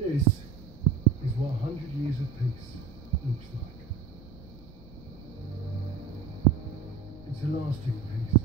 This is what 100 years of peace looks like. It's a lasting peace,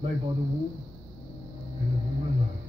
made by the wall and the wall alone.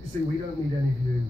You see, we don't need any of you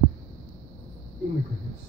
immigrants